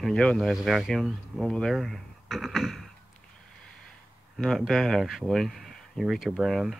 There you a nice vacuum over there. Not bad actually. Eureka brand.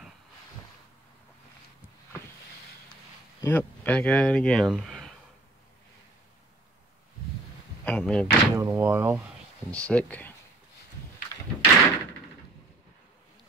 Yep, back at it again. I haven't made a video in a while. Been sick.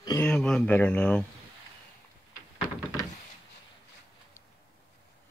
Yeah, but I'm better now.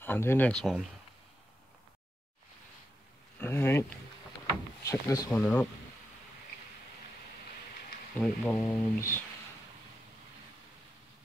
On to the next one. Alright, check this one out. Light bulbs.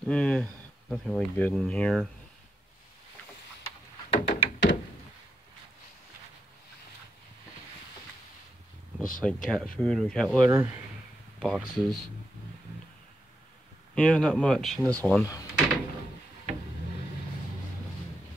Eh, nothing really good in here. Looks like cat food or cat litter. Boxes. Yeah, not much in this one.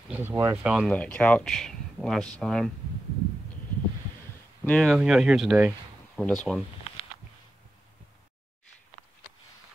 This is where I found that couch last time. Yeah, nothing out here today for this one.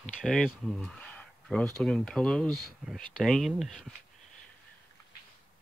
Okay, some gross looking pillows are stained.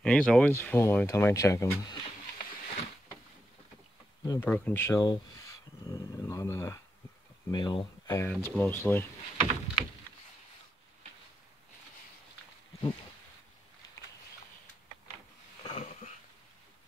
And he's always full every time I check him. A broken shelf, a lot of mail ads mostly.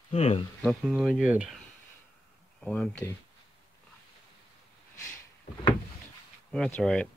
Hmm, nothing really good. Oh, all empty. That's alright.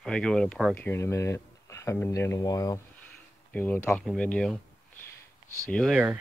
If I go to park here in a minute, I haven't been there in a while. Do a little talking video. See you there.